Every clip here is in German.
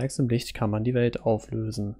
Stärkst im Licht kann man die Welt auflösen.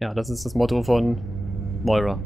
Ja, das ist das Motto von Moira.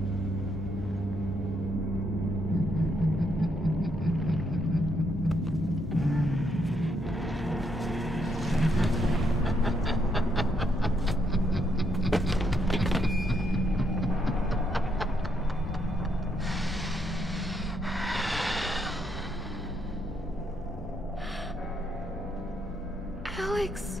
Alex.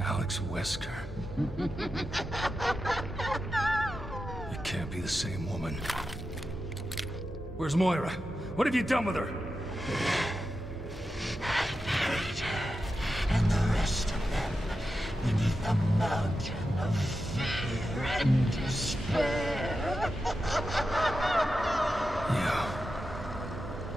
Alex Wesker. it can't be the same woman. Where's Moira? What have you done with her?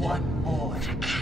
One more to kill.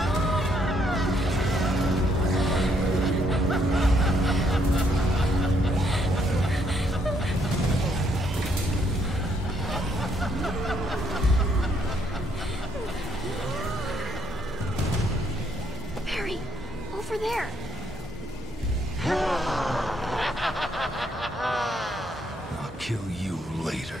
Kill you later.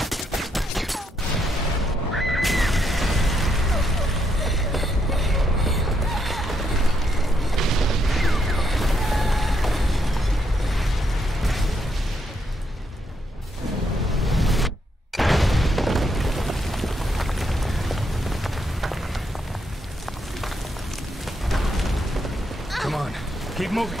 Come on, keep moving.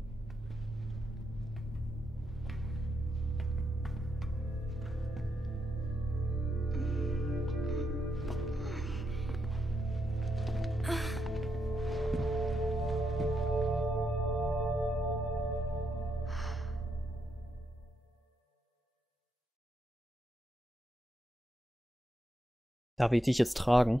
Darf ich dich jetzt tragen?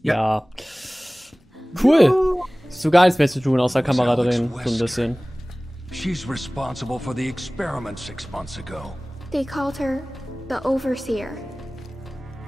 Ja. Cool. Hast du gar nichts mehr zu tun, außer Kamera drehen. So ein bisschen. She's responsible for the experiment six months ago. They called her the Overseer.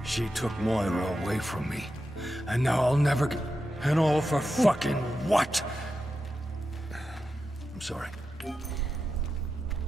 She took Moira away from me. And now I'll never get... And all for fucking what? I'm sorry.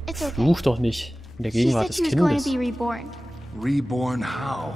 It's okay. Fluch doch nicht. In der She Gegenwart said des she was going to Kindes. be reborn. Reborn how?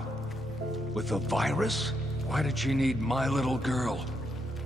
With a virus? Why did she need my little girl?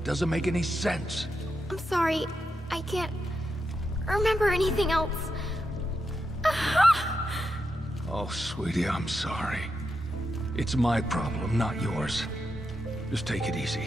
Doesn't make any sense. I'm sorry. I can't remember anything else. Oh, sweetie, I'm sorry. It's my problem, not yours. Just take it easy.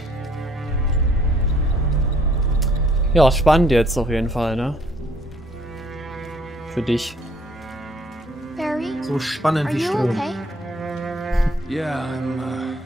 Ja, spannend jetzt auf jeden Fall, ne? Für dich. Barry, So spannend are wie you Strom. okay? Yeah, I'm, uh...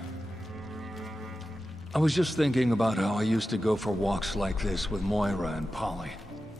I was just thinking about how I used to go for walks like this with Moira and Polly.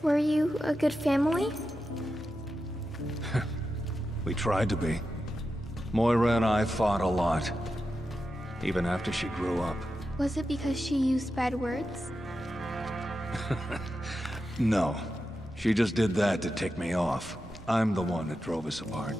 Were you a good family? We tried to be. Moira and I fought a lot. Even after she grew up. Was it because she used bad words? No. She just did that to tick me off. I'm the one that drove us apart.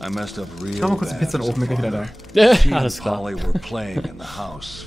I messed up real Mach mal kurz die bad Pizza in den as a Ofen, bin gleich wieder father. da. She and Alles klar. Polly were playing in the house.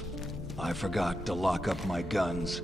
I forgot to lock up my guns.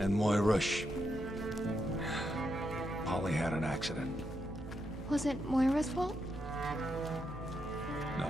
And Moira, sh- Polly had an accident. Was it Moira's fault? No.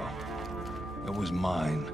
It was mine.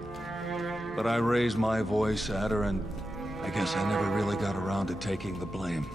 but I raised my voice at her and I guess I never really got around to taking the blame.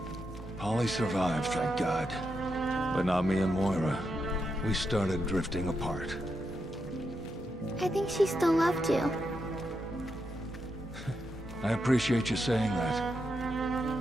Polly survived, thank God. But not me and Moira. We started drifting apart. I think she still loved you. I appreciate you saying that.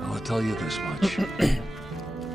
I'll tell you this much.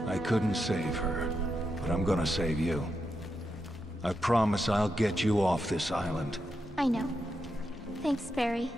I couldn't save her, but I'm gonna save you. I promise I'll get you off this island. I know. Thanks, Barry.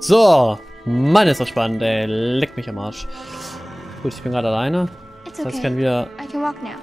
So, Mann, ist das spannend, ey. Leck mich am Arsch. Gut, ich bin gerade alleine. It's Das heißt, ich okay. kann wieder... I can walk now.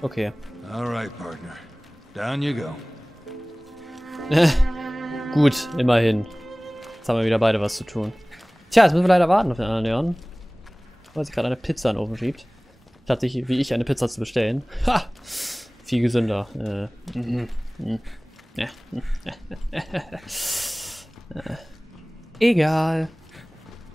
Okay. All right, partner. Down you go. Gut, immerhin. Jetzt haben wir wieder beide was zu tun. Tja, jetzt müssen wir leider warten auf den anderen Leon. Weil sich gerade eine Pizza in den Ofen schiebt. Statt sich, wie ich, eine Pizza zu bestellen. Ha! Viel gesünder. Äh, mhm, mhm. Ja. Äh, Egal.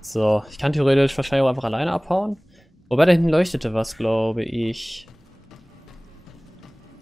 So, ich kann theoretisch wahrscheinlich auch einfach alleine abhauen. Wobei da hinten leuchtete was, glaube ich.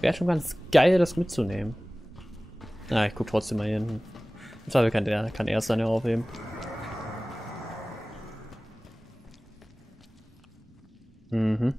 Wäre schon ganz geil, das mitzunehmen. Na, ich guck trotzdem mal hier hinten. Im Zweifel kann der, kann er es dann ja aufheben. Mhm.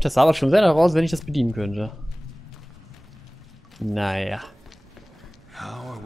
Das sah aber schon sehr daraus, wenn ich das bedienen könnte. Naja.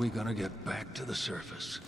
We gonna get back to the surface?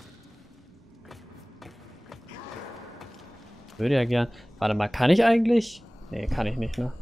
Würde ja gern. Warte mal, kann ich eigentlich? Nee, kann ich nicht, ne?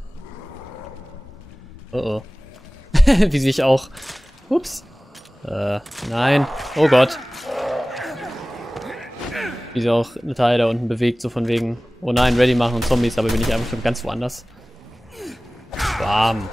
Oh oh. Wie sich auch. Ups. Äh, nein. Oh Gott. Wie sich auch eine Teil da unten bewegt, so von wegen. Oh nein, ready machen und Zombies, aber bin ich einfach schon ganz woanders. Bam.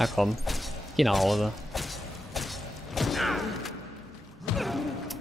Na komm. Geh nach Hause.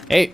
Hey.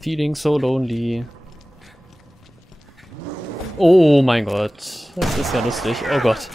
Feeling so lonely. Oh mein Gott. Das ist ja lustig. Oh Gott.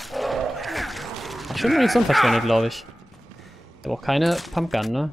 Hab schon Munition verschwendet, glaube ich. Ich habe auch keine Pumpgun, ne?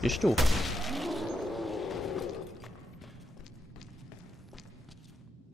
Bist du?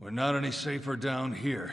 We're not any safer down here.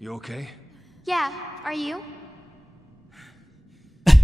You okay? Yeah, are you?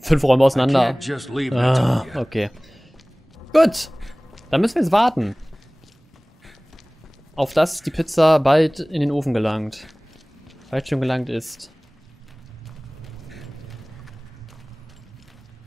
Fünf Räume auseinander. Ah, okay. Gut. Dann müssen wir jetzt warten. Auf dass die Pizza bald in den Ofen gelangt. Schon gelangt ist.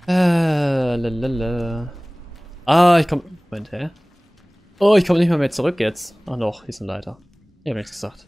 Äh, lalala. Ah, ich komm. Moment, hä? Oh, ich komme nicht mehr, mehr zurück jetzt. Ach doch, hier ist ein Leiter. Ich hab nichts gesagt.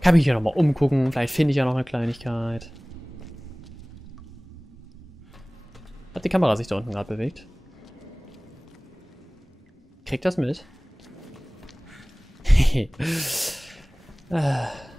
Kann mich hier nochmal umgucken. Vielleicht finde ich ja noch eine Kleinigkeit. Hat die Kamera sich da unten gerade bewegt? Kriegt das mit? Ah.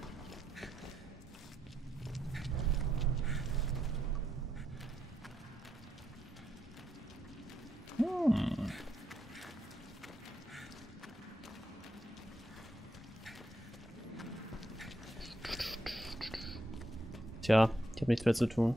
Tja, ich habe nichts mehr zu tun.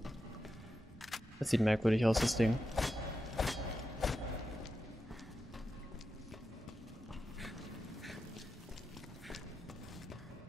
Das sieht merkwürdig aus, das Ding.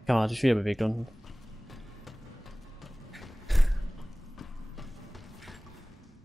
Kamera hat sich wieder bewegt unten.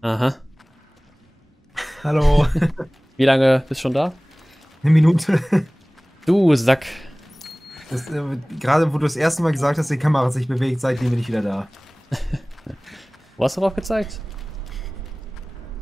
Aha. Hallo. Wie lange bist du schon da? Eine Minute. Du Sack. Das, äh, gerade wo du das erste Mal gesagt hast, die Kamera hat sich bewegt, seitdem bin ich wieder da. Wo hast du drauf gezeigt?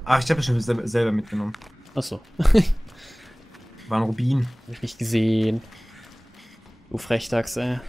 Ach, ich habe es schon sel- selber mitgenommen. Achso. War ein Rubin. Hab ich nicht gesehen. Du Frechdachs, ey.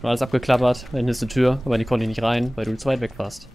Schon alles abgeklappert. Hinten ist eine Tür, aber die konnte ich nicht rein, weil du zu weit weg warst.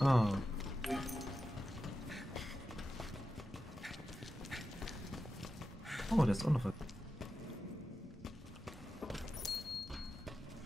Ah. Oh, da ist auch noch was.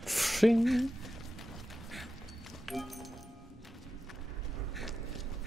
Sching.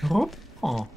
Oh. oh.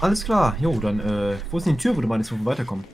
Alles klar. Jo, dann, äh, wo ist denn die Tür, wo du meinst, wo wir weiterkommen?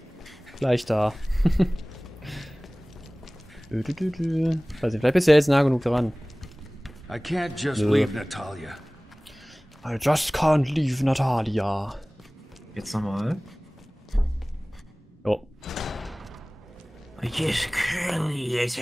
Gleich da. Dü, dü, dü, dü. Weiß nicht, vielleicht bist du ja jetzt nah genug dran. I can't just leave Natalia. I just can't leave Natalia. Jetzt nochmal. Jo. Yes, yes,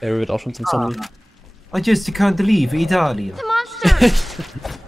Er wird auch schon zum Zombie. I just can't leave Italia. The monster!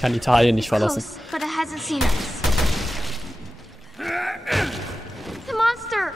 Kann Italien nicht verlassen. Close, but it hasn't seen us. The monster!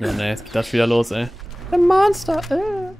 Ja, ne, jetzt geht das wieder los, ey. The Monster, äh.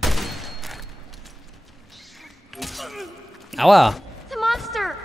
Aua. The monster!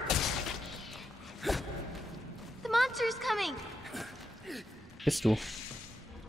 The monster is coming! Bist du?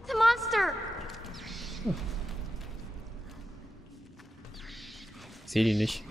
The monster! Ich seh die nicht.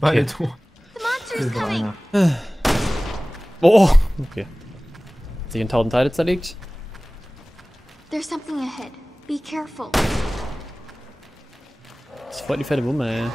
Beide Okay. tot. The monster is coming! Oh, okay. Hat sich in tausend Teile zerlegt. There's something ahead. Be careful. Das ist voll die fette Wumme, ey.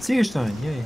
Ziegelstein, yay.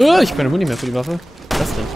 Oh, ich habe keine Muni mehr für die Waffe. Was denn?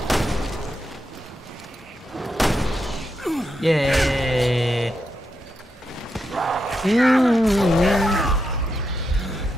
Yeah.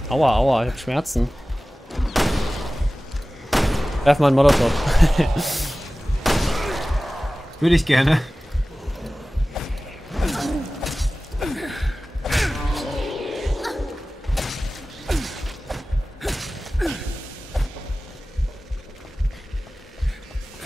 Aua, aua, ich hab Schmerzen. Werf mal einen Molotov. Würde ich gerne.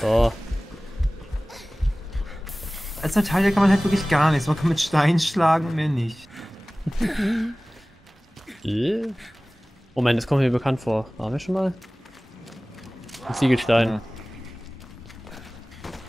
So. Als Natalia kann man halt wirklich gar nichts. Man kann mit Stein schlagen und mehr nicht. Äh. Moment, das kommt mir bekannt vor. Waren wir schon mal? Ein Ziegelstein. Ja.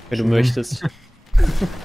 Wenn du Schön. möchtest.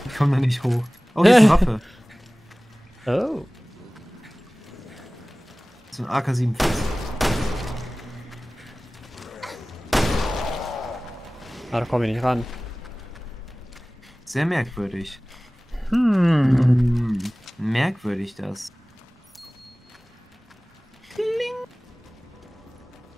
Ich komme da nicht hoch. Oh, hier ist eine Waffe. Oh. So ein AK-47. Ah, da komme ich nicht ran. Sehr merkwürdig. Hm. Merkwürdig das.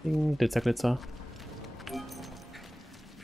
Ding, Glitzer, Glitzer.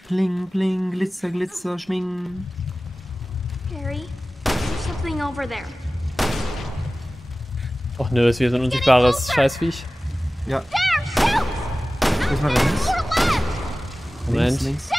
Bling, bling, glitzer, glitzer, schming. Gary, there's something over there. Och nö, ist wieder so ein unsichtbares Scheißviech. Ja, muss mal links. Moment. Links, links.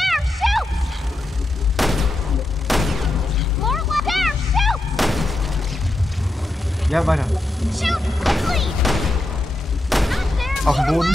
Ja, weiter. Auf dem Boden.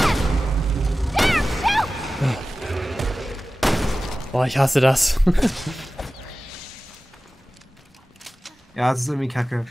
Boah, ich hasse das. Ja, es ist irgendwie kacke.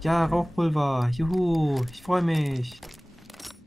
Ja, Rauchpulver. Juhu, ich freue mich.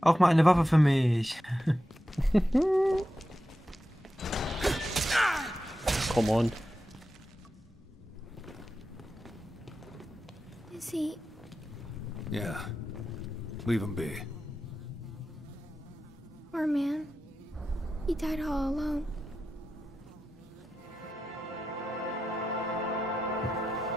Auch mal eine Waffe für mich. Come on. Is he... Yeah. Leave him be. Poor man. He died all alone.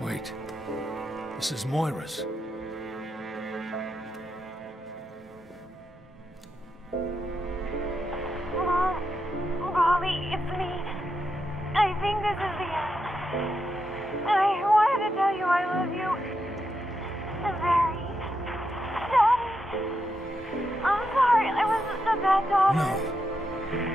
Wait. This is Moira's.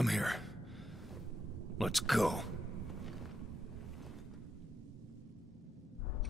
I'm here. Let's go.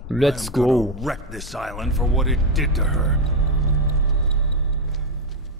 Let's go. Wreck this island for what it did to her.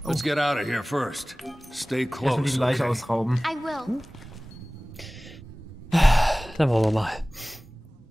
Let's get out of here first. Stay die close. Leiche okay? ausrauben. I will. Dann wollen wir mal.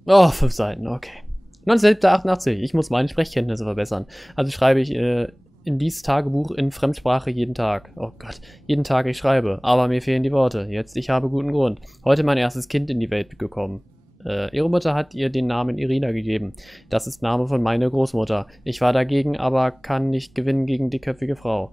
Oh, fünf Seiten, okay. 1988. Ich muss meine Sprechkenntnisse verbessern. Also schreibe ich äh, in dieses Tagebuch in Fremdsprache jeden Tag. Oh Gott, jeden Tag ich schreibe, aber mir fehlen die Worte. Jetzt, ich habe guten Grund. Heute mein erstes Kind in die Welt gekommen. Äh, ihre Mutter hat ihr den Namen Irina gegeben. Das ist Name von meiner Großmutter. Ich war dagegen, aber kann nicht gewinnen gegen die köpfige Frau.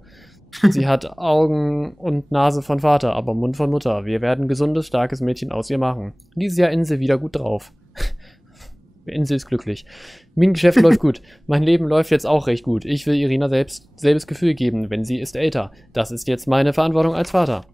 Sie hat Augen und Nase von Vater, aber Mund von Mutter. Wir werden gesundes, starkes Mädchen aus ihr machen. Dieses Jahr Insel wieder gut drauf. Insel ist glücklich. Mein Geschäft läuft gut. Mein Leben läuft jetzt auch recht gut. Ich will Irina selbst selbes Gefühl geben, wenn sie ist älter. Das ist jetzt meine Verantwortung als Vater.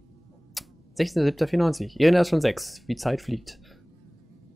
16.07.94. Irina ist schon sechs. Wie Zeit fliegt.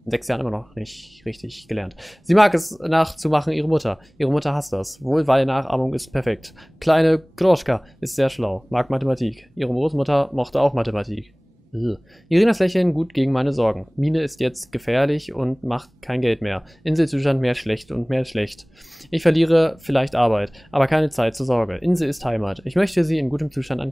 In sechs Jahren immer noch nicht richtig gelernt. Sie mag es nachzumachen, ihre Mutter. Ihre Mutter hasst das. Wohl, weil Nachahmung ist perfekt. Kleine Groschka ist sehr schlau, mag Mathematik. Ihre Großmutter mochte auch Mathematik. Ugh. Irinas Lächeln gut gegen meine Sorgen. Mine ist jetzt gefährlich und macht kein Geld mehr. Inselzustand mehr schlecht und mehr schlecht. Ich verliere vielleicht Arbeit, aber keine Zeit zur Sorge. Insel ist Heimat. Ich möchte sie in gutem Zustand an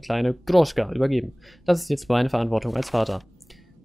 kleine Groschka übergeben. Das ist jetzt meine Verantwortung als Vater.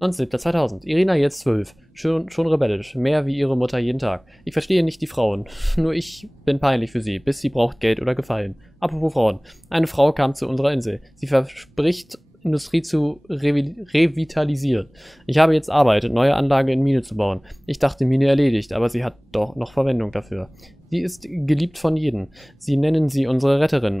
19.2000. Irina jetzt 12. Schon, schon rebellisch. Mehr wie ihre Mutter jeden Tag. Ich verstehe nicht die Frauen. Nur ich bin peinlich für sie, bis sie braucht Geld oder Gefallen. Apropos Frauen. Eine Frau kam zu unserer Insel. Sie verspricht, Industrie zu revi revitalisieren. Ich habe jetzt Arbeit, neue Anlage in Mine zu bauen. Ich dachte, Mine erledigt, aber sie hat doch noch Verwendung dafür. Sie ist geliebt von jedem. Sie nennen sie unsere Retterin,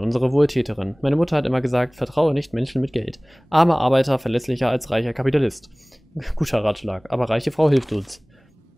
unsere Wohltäterin. Meine Mutter hat immer gesagt, vertraue nicht Menschen mit Geld. Armer Arbeiter verlässlicher als reicher Kapitalist. Guter Ratschlag, aber reiche Frau hilft uns.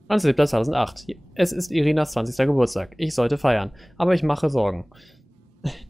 2008. Es ist Irinas 20. Geburtstag. Ich sollte feiern, aber ich mache Sorgen.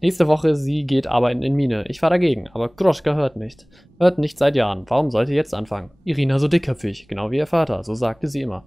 Nächste Woche, sie geht arbeiten in Mine. Ich war dagegen, aber Groschka hört nicht. Hört nicht seit Jahren. Warum sollte jetzt anfangen? Irina so dickköpfig, genau wie ihr Vater, so sagte sie immer.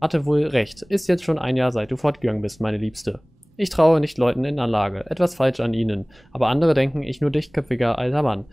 Hatte wohl recht. Ist jetzt schon ein Jahr, seit du fortgegangen bist, meine Liebste. Ich traue nicht Leuten in Anlage. Etwas falsch an ihnen. Aber andere denken, ich nur dichtköpfiger alter Mann.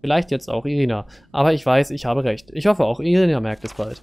Vielleicht jetzt auch Irina. Aber ich weiß, ich habe recht. Ich hoffe auch Irina merkt es bald.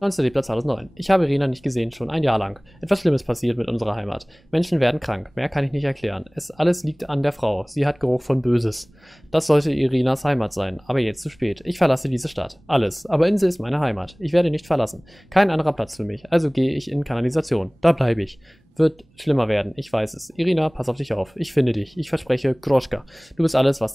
19.07.2009. Ich habe Irina nicht gesehen, schon ein Jahr lang. Etwas Schlimmes passiert mit unserer Heimat. Menschen werden krank. Mehr kann ich nicht erklären. Es alles liegt an der Frau. Sie hat Geruch von Böses. Das sollte Irinas Heimat sein. Aber jetzt zu spät. Ich verlasse diese Stadt. Alles. Aber Insel ist meine Heimat. Ich werde nicht verlassen. Kein anderer Platz für mich. Also gehe ich in Kanalisation. Da bleibe ich. Wird schlimmer werden. Ich weiß es. Irina, pass auf dich auf. Ich finde dich. Ich verspreche, Groschka. Du bist alles, was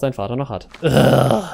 dein Vater noch hat. Ugh.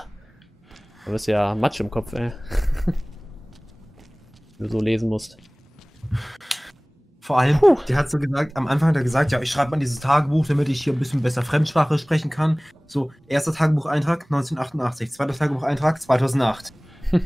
Du bist ja Matsch im Kopf, ey. Du so lesen musst. Vor allem, der hat so gesagt, am Anfang hat er gesagt, ja, ich schreibe mal dieses Tagebuch, damit ich hier ein bisschen besser Fremdsprache sprechen kann. So, erster Tagebucheintrag 1988, zweiter Tagebucheintrag 2008.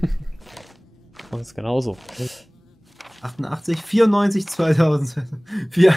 Das ist genauso. 88, 94, 2000. Vier.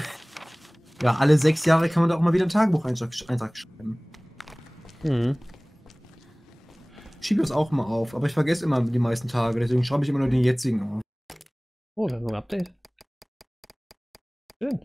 Ja, alle sechs Jahre kann man da auch mal wieder einen Tagebucheintrag Eintrag schreiben. Mhm. Ich schiebe das auch mal auf, aber ich vergesse immer die meisten Tage, deswegen schreibe ich immer nur den jetzigen auf. Oh, wir haben noch ein Update. Schön.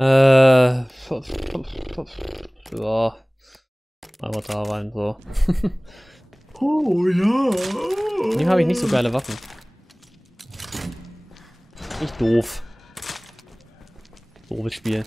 Äh. Ja. Einmal da rein, so. Oh ja. Dem habe ich nicht so geile Waffen. Nicht doof. Doofes Spiel.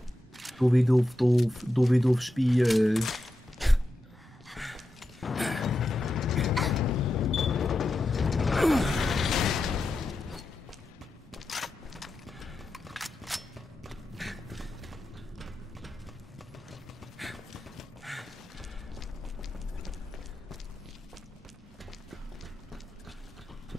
Dobi doof, doof, dobi doof Spiel.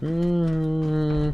Mm.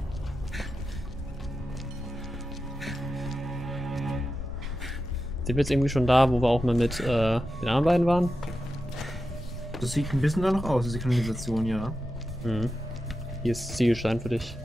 Sind wir jetzt irgendwie schon da, wo wir auch mal mit äh, den anderen beiden waren? Das sieht ein bisschen danach aus, diese Kanalisation, ja. Mhm. Hier ist Ziegelstein für dich.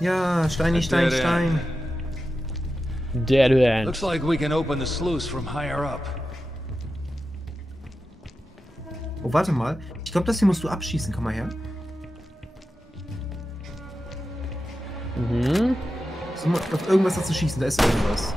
Ja, Steini, Stein. Stein. Dead End. Looks like we can open the sluice from higher up. Oh, warte mal. Ich glaube, das hier musst du abschießen. Komm mal her. Auf irgendwas dazu schießen. Da ist irgendwas.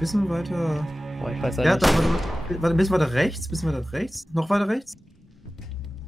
Bisschen weiter. Boah, ich weiß Ja, halt da, nicht. warte, warte, bisschen weiter rechts. Bisschen weiter rechts. Noch weiter rechts.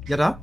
Ja, da.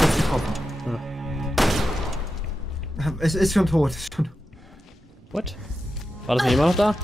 Jetzt getroffen. Es ist schon tot. Ist schon... What? War das nicht immer noch da?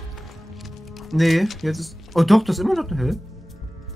Nee, jetzt ist. Oh doch, das ist immer noch eine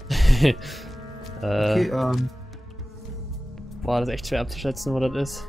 Hä? äh, Okay, ähm. boah, das ist echt schwer abzuschätzen, wo das ist.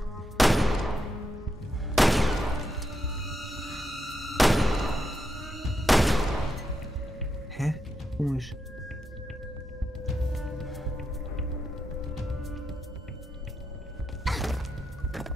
Komisch.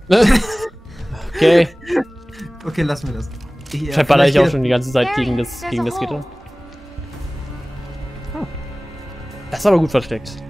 Okay. Okay, lassen wir das. Ich, äh, Vielleicht baller ich auch schon die ganze Zeit gegen das, gegen a das. Gitter. Das ist aber gut versteckt.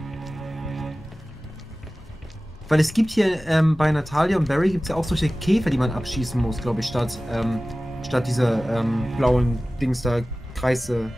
Weil es gibt hier ähm, bei Natalia und Barry gibt es ja auch solche Käfer, die man abschießen muss, glaube ich, statt, ähm, statt dieser ähm, blauen Dings da, Kreise.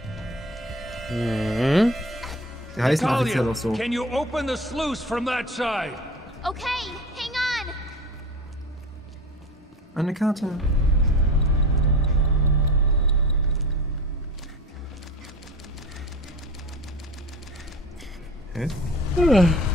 Mhm. Die heißen offiziell auch so. can you open the sluice from that side? Okay, hang on. Eine Karte. Hä? Good work, Natalia. Keep it up.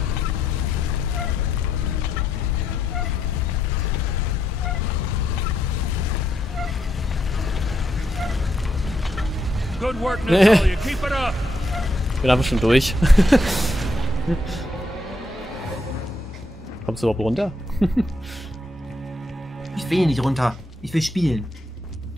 Bin einfach schon durch. Kommst du überhaupt runter? Ich will nicht runter. Ich will spielen.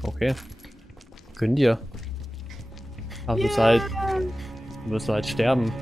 Okay. Gönn dir. Aber wirst du halt. Wirst du halt sterben.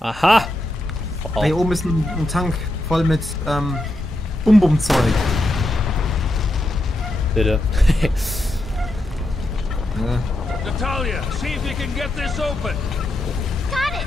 Aha! Da hier oben ist ein, ein Tank voll mit ähm, Bum-Bum-Zeug. Bitte. Natalia, see if you can get this open. Got it.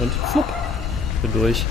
Und flupp. Bin durch.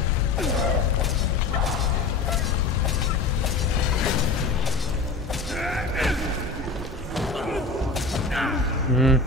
Mm.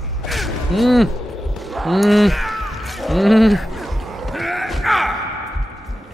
Mm. Mm. Mm.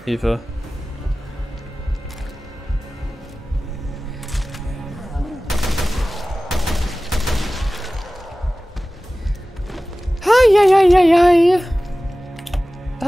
Hilfe.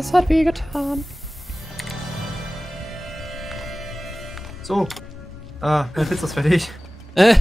Das hat weh getan. So. Ah, meine Pizza ist fertig. Äh.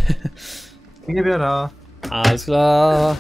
Bin wieder da. Alles klar.